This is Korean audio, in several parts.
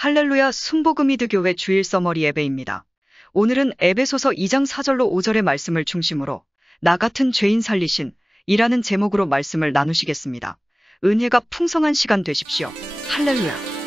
할렐루야 순복음이드 교회 주일 서머리 예배입니다. 오늘은 에베소서 2장 4절로 5절의 말씀을 중심으로 나 같은 죄인 살리신 이라는 제목으로 말씀을 나누시겠습니다. 은혜가 풍성한 시간 되십시오. 할렐루야.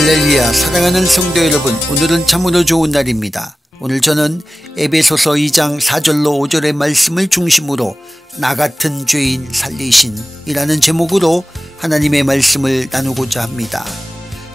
할렐루야 사랑하는 성도 여러분 오늘은 참으로 좋은 날입니다. 오늘 저는 에베소서 2장 4절로 5절의 말씀을 중심으로 나 같은 죄인 살리신 이라는 제목으로 하나님의 말씀을 나누고자 합니다.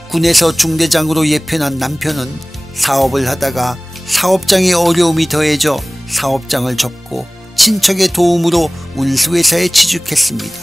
군에서 중대장으로 예편한 남편은 사업을 하다가 사업장의 어려움이 더해져 사업장을 접고 친척의 도움으로 운수회사에 취직했습니다.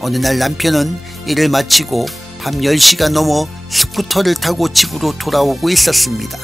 어느 날 남편은 일을 마치고 밤 10시가 넘어 스쿠터를 타고 집으로 돌아오고 있었습니다.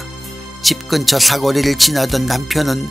집 근처 사거리를 지나던 남편은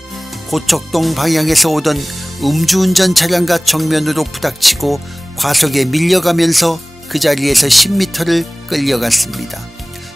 고척동 방향에서 오던 음주운전 차량과 정면으로 부닥치고 과속에 밀려가면서 그 자리에서 10m를 끌려갔습니다.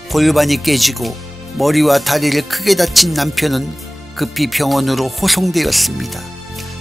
골반이 깨지고 머리와 다리를 크게 다친 남편은 급히 병원으로 호송되었습니다.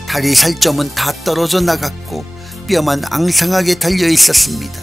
다리 살점은 다 떨어져 나갔고 뼈만 앙상하게 달려 있었습니다.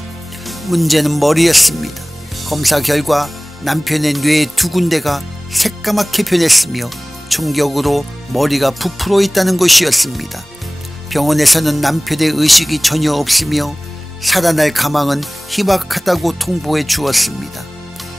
문제는 머리였습니다. 검사 결과 남편의 뇌 두 군데가 새까맣게 변했으며 충격으로 머리가 부풀어 있다는 것이었습니다. 병원에서는 남편의 의식이 전혀 없으며 살아날 가망은 희박하다고 통보해 주었습니다.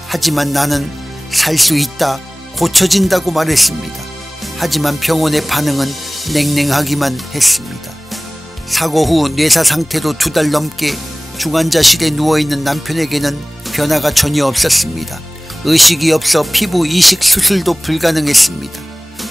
하지만 나는 살 수 있다, 고쳐진다고 말했습니다. 하지만 병원의 반응은 냉랭하기만 했습니다. 사고 후 뇌사 상태로 두 달 넘게 중환자실에 누워있는 남편에게는 변화가 전혀 없었습니다. 의식이 없어 피부 이식 수술도 불가능했습니다.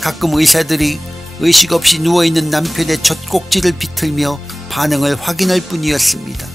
가끔 의사들이 의식 없이 누워있는 남편의 젖꼭지를 비틀며 반응을 확인할 뿐이었습니다.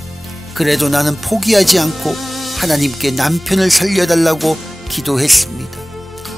그래도 나는 포기하지 않고 하나님께 남편을 살려달라고 기도했습니다.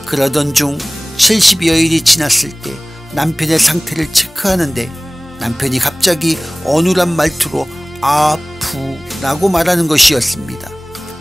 그러던 중 70여일이 지났을 때 남편의 상태를 체크하는데 남편이 갑자기 어눌한 말투로 아프라고 말하는 것이었습니다.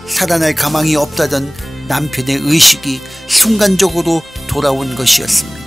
살아날 가망이 없다던 남편의 의식이 순간적으로 돌아온 것이었습니다.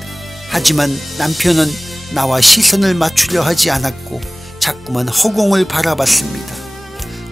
하지만 남편은 나와 시선을 맞추려 하지 않았고 자꾸만 허공을 바라봤습니다.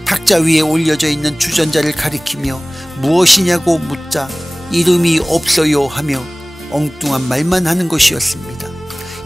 탁자 위에 올려져 있는 주전자를 가리키며 무엇이냐고 묻자 이름이 없어요 하며 엉뚱한 말만 하는 것이었습니다.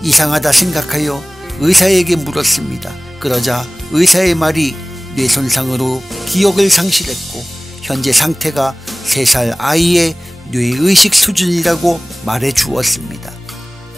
이상하다 생각하여 의사에게 물었습니다. 그러자 의사의 말이 뇌 손상으로 기억을 상실했고 현재 상태가 3살 아이의 뇌의식 수준이라고 말해 주었습니다.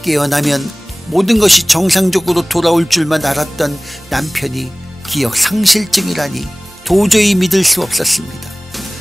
깨어나면 모든 것이 정상적으로 돌아올 줄만 알았던 남편이 기억 상실증이라니 도저히 믿을 수 없었습니다.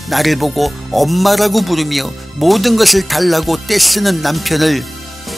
나를 보고 엄마라고 부르며 모든 것을 달라고 떼쓰는 남편을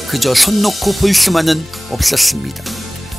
그저 손 놓고 볼 수만은 없었습니다.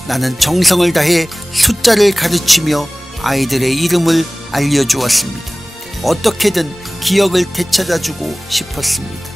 나는 정성을 다해 숫자를 가르치며 아이들의 이름을 알려주었습니다. 어떻게든 기억을 되찾아주고 싶었습니다.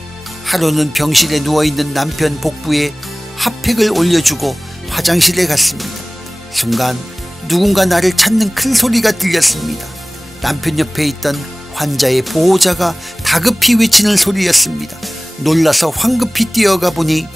하루는 병실에 누워있는 남편 복부에 핫팩을 올려주고 화장실에 갔습니다. 순간 누군가 나를 찾는 큰 소리가 들렸습니다. 남편 옆에 있던 환자의 보호자가 다급히 외치는 소리였습니다. 놀라서 황급히 뛰어가 보니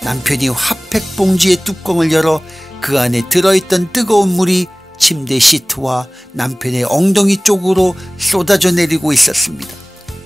남편이 핫팩 봉지의 뚜껑을 열어 그 안에 들어있던 뜨거운 물이 침대 시트와 남편의 엉덩이 쪽으로 쏟아져 내리고 있었습니다.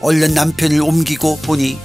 얼른 남편을 옮기고 보니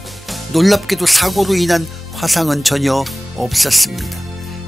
놀랍게도 사고로 인한 화상은 전혀 없었습니다.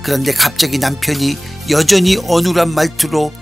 그런데 갑자기 남편이 여전히 어눌한 말투로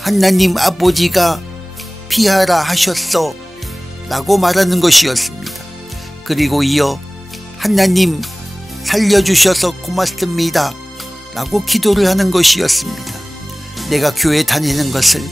하나님 아버지가 피하라 하셨어 라고 말하는 것이었습니다. 그리고 이어 하나님 살려주셔서 고맙습니다 라고 기도를 하는 것이었습니다. 내가 교회 다니는 것을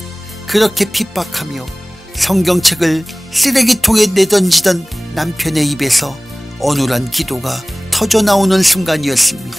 그렇게 핍박하며 성경책을 쓰레기통에 내던지던 남편의 입에서 어눌한 기도가 터져 나오는 순간이었습니다.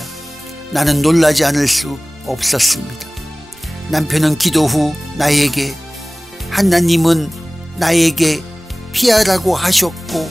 나는 놀라지 않을 수 없었습니다. 남편은 기도 후 나에게 하나님은 나에게 피하라고 하셨고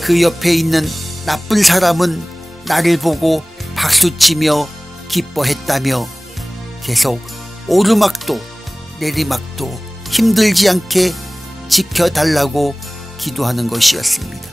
그 옆에 있는 나쁜 사람은 나를 보고 박수치며 기뻐했다며 계속 오르막도 내리막도 힘들지 않게 지켜달라고 기도하는 것이었습니다.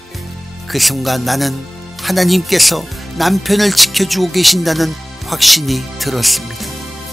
그 순간 나는 하나님께서 남편을 지켜주고 계신다는 확신이 들었습니다.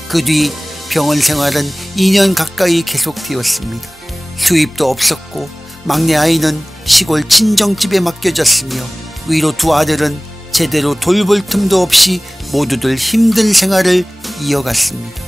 그 뒤 병원 생활은 2년 가까이 계속되었습니다. 수입도 없었고 막내 아이는 시골 친정집에 맡겨졌으며 위로 두 아들은 제대로 돌볼 틈도 없이 모두들 힘든 생활을 이어갔습니다.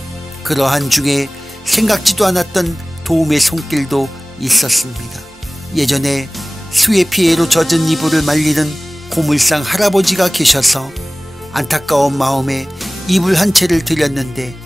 그러한 중에 생각지도 않았던 도움의 손길도 있었습니다. 예전에 수해 피해로 젖은 이불을 말리는 고물상 할아버지가 계셔서 안타까운 마음에 이불 한 채를 드렸는데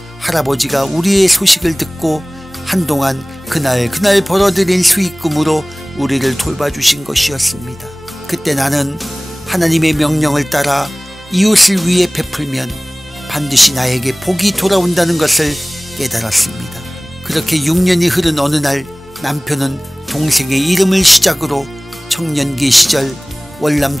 할아버지가 우리의 소식을 듣고 한동안 그날 그날 벌어들인 수익금으로 우리를 돌봐주신 것이었습니다. 그때 나는 하나님의 명령을 따라 이웃을 위해 베풀면 반드시 나에게 복이 돌아온다는 것을 깨달았습니다. 그렇게 6년이 흐른 어느 날 남편은 동생의 이름을 시작으로 청년기 시절 월남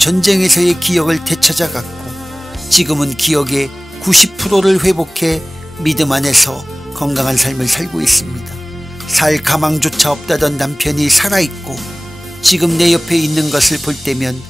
전쟁에서의 기억을 되찾아갔고 지금은 기억의 90%를 회복해 믿음 안에서 건강한 삶을 살고 있습니다. 살 가망조차 없다던 남편이 살아있고 지금 내 옆에 있는 것을 볼 때면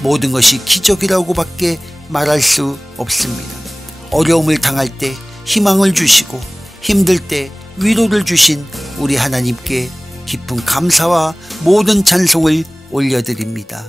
모든 것이 기적이라고밖에 말할 수 없습니다. 어려움을 당할 때 희망을 주시고 힘들 때 위로를 주신 우리 하나님께 깊은 감사와 모든 찬송을 올려드립니다.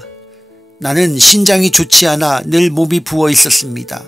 나는 신장이 좋지 않아 늘 몸이 부어 있었습니다.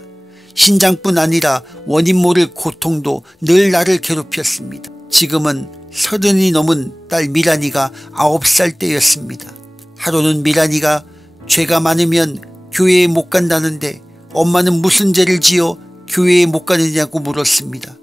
신장뿐 아니라 원인 모를 고통도 늘 나를 괴롭혔습니다. 지금은 서른이 넘은 딸 미란이가 아홉 살 때였습니다. 하루는 미란이가 죄가 많으면 교회에 못 간다는데 엄마는 무슨 죄를 지어 교회에 못 가느냐고 물었습니다.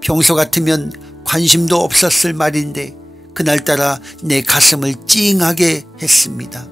평소 같으면 관심도 없었을 말인데 그날따라 내 가슴을 찡하게 했습니다.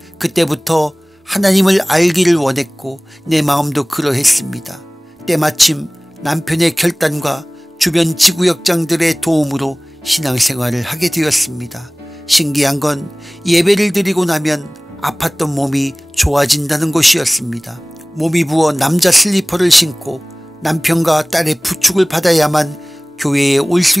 그때부터 하나님을 알기를 원했고 내 마음도 그러했습니다. 때마침 남편의 결단과 주변 지구역장들의 도움으로 신앙생활을 하게 되었습니다. 신기한 건 예배를 드리고 나면 아팠던 몸이 좋아진다는 것이었습니다. 몸이 부어 남자 슬리퍼를 신고 남편과 딸의 부축을 받아야만 교회에 올 수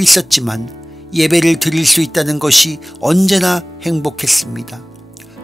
있었지만 예배를 드릴 수 있다는 것이 언제나 행복했습니다.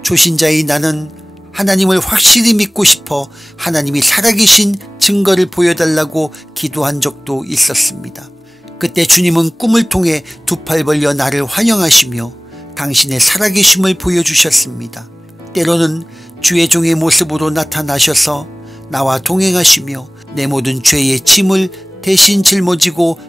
초신자의 나는 하나님을 확실히 믿고 싶어 하나님이 살아계신 증거를 보여달라고 기도한 적도 있었습니다. 그때 주님은 꿈을 통해 두 팔 벌려 나를 환영하시며 당신의 살아계심을 보여주셨습니다. 때로는 주의 종의 모습으로 나타나셔서 나와 동행하시며 내 모든 죄의 짐을 대신 짊어지고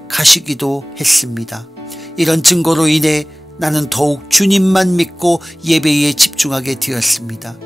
가시기도 했습니다. 이런 증거로 인해 나는 더욱 주님만 믿고 예배에 집중하게 되었습니다.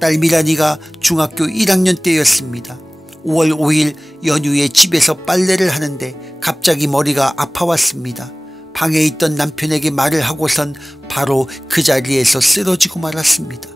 딸 미란이가 중학교 1학년 때였습니다. 5월 5일 연휴에 집에서 빨래를 하는데 갑자기 머리가 아파왔습니다. 방에 있던 남편에게 말을 하고선 바로 그 자리에서 쓰러지고 말았습니다.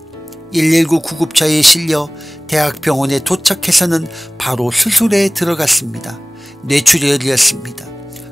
119 구급차에 실려 대학병원에 도착해서는 바로 수술에 들어갔습니다. 뇌출혈이었습니다.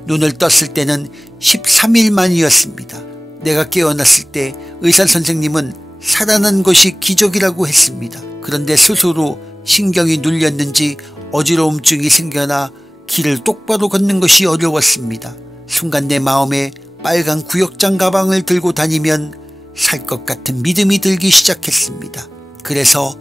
눈을 떴을 때는 13일 만이었습니다. 내가 깨어났을 때 의사 선생님은 살아난 것이 기적이라고 했습니다. 그런데 후 신경이 눌렸는지 어지러움증이 생겨나 길을 똑바로 걷는 것이 어려웠습니다. 순간 내 마음에 빨간 구역장 가방을 들고 다니면 살 것 같은 믿음이 들기 시작했습니다. 그래서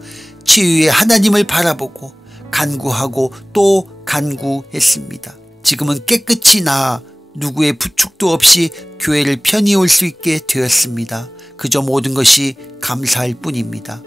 치유의 하나님을 바라보고 간구하고 또 간구했습니다. 지금은 깨끗이 나아 누구의 부축도 없이 교회를 편히 올 수 있게 되었습니다. 그저 모든 것이 감사할 뿐입니다.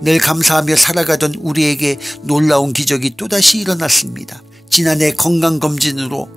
늘 감사하며 살아가던 우리에게 놀라운 기적이 또다시 일어났습니다. 지난해 건강검진으로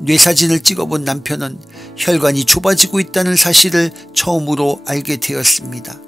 뇌사진을 찍어본 남편은 혈관이 좁아지고 있다는 사실을 처음으로 알게 되었습니다.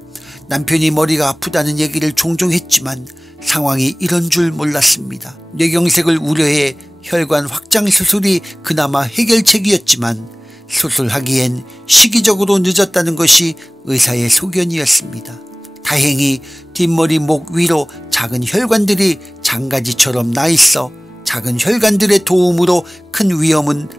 남편이 머리가 아프다는 얘기를 종종 했지만 상황이 이런 줄 몰랐습니다. 뇌경색을 우려해 혈관 확장 수술이 그나마 해결책이었지만 수술하기엔 시기적으로 늦었다는 것이 의사의 소견이었습니다. 다행히 뒷머리 목 위로 작은 혈관들이 장가지처럼 나 있어 작은 혈관들의 도움으로 큰 위험은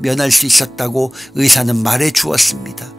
면할 수 있었다고 의사는 말해 주었습니다.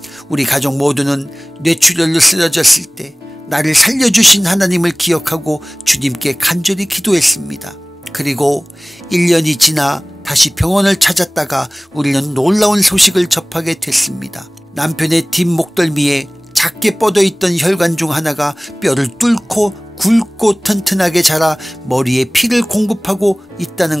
우리 가족 모두는 뇌출혈로 쓰러졌을 때 나를 살려주신 하나님을 기억하고 주님께 간절히 기도했습니다. 그리고 1년이 지나 다시 병원을 찾았다가 우리는 놀라운 소식을 접하게 됐습니다. 남편의 뒷목덜미에 작게 뻗어 있던 혈관 중 하나가 뼈를 뚫고 굵고 튼튼하게 자라 머리에 피를 공급하고 있다는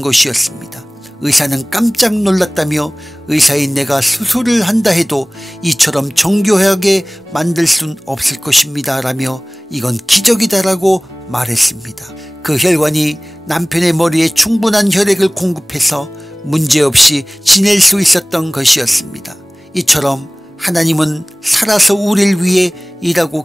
것이었습니다. 의사는 깜짝 놀랐다며 의사인 내가 수술을 한다 해도 이처럼 정교하게 만들 순 없을 것입니다. 라며 이건 기적이다라고 말했습니다. 그 혈관이 남편의 머리에 충분한 혈액을 공급해서 문제없이 지낼 수 있었던 것이었습니다. 이처럼 하나님은 살아서 우리를 위해 일하고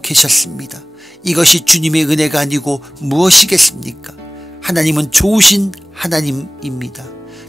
계셨습니다. 이것이 주님의 은혜가 아니고 무엇이겠습니까? 하나님은 좋으신 하나님입니다.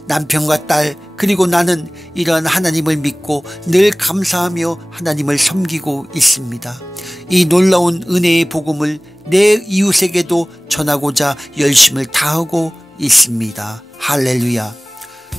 남편과 딸 그리고 나는 이러한 하나님을 믿고 늘 감사하며 하나님을 섬기고 있습니다. 이 놀라운 은혜의 복음을 내 이웃에게도 전하고자 열심을 다하고 있습니다. 할렐루야.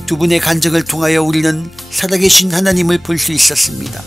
두 분의 간증을 통하여 우리는 살아계신 하나님을 볼 수 있었습니다.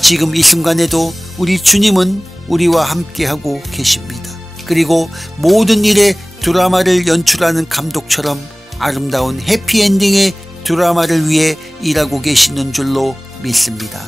지금 이 순간에도 우리 주님은 우리와 함께하고 계십니다. 그리고 모든 일에 드라마를 연출하는 감독처럼 아름다운 해피엔딩의 드라마를 위해 일하고 계시는 줄로 믿습니다.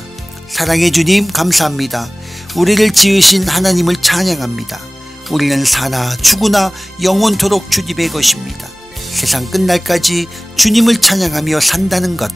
사랑의 주님 감사합니다. 우리를 지으신 하나님을 찬양합니다. 우리는 사나 죽으나 영원토록 주님의 것입니다. 세상 끝날까지 주님을 찬양하며 산다는 것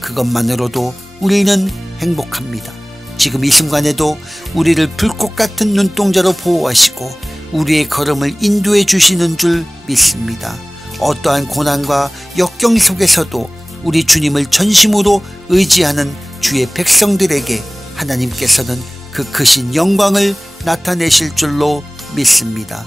그것만으로도 우리는 행복합니다. 지금 이 순간에도 우리를 불꽃 같은 눈동자로 보호하시고 우리의 걸음을 인도해 주시는 줄 믿습니다. 어떠한 고난과 역경 속에서도 우리 주님을 전심으로 의지하는 주의 백성들에게 하나님께서는 그 크신 영광을 나타내실 줄로 믿습니다.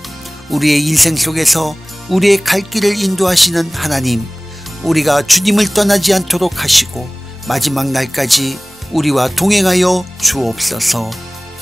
우리의 인생 속에서 우리의 갈 길을 인도하시는 하나님, 우리가 주님을 떠나지 않도록 하시고 마지막 날까지 우리와 동행하여 주옵소서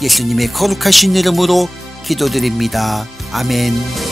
예수님의 거룩하신 이름으로 기도드립니다. 아멘.